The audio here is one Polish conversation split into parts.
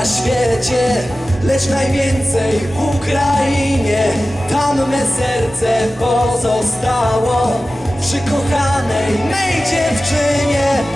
na świecie Lecz najwięcej w Ukrainie. Tam me serce pozostało Przy kochanej mej dziewczynie.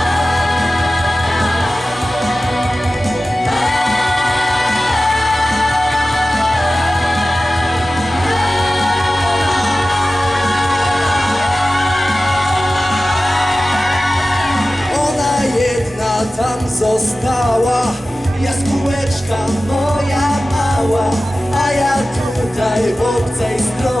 tam moja mała, a ja tutaj w obcej stronie.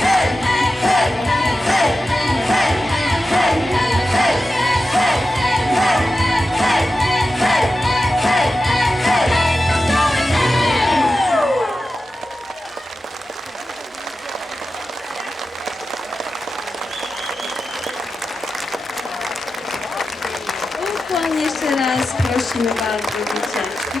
Was prosimy bardzo, dziecię. I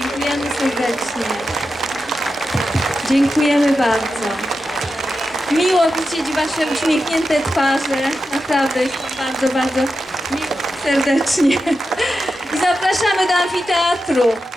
dziękujemy serdecznie. Dziękujemy bardzo. Miło widzieć Wasze uśmiechnięte twarze. Naprawdę bardzo, bardzo miło, serdecznie. I zapraszamy do amfiteatru.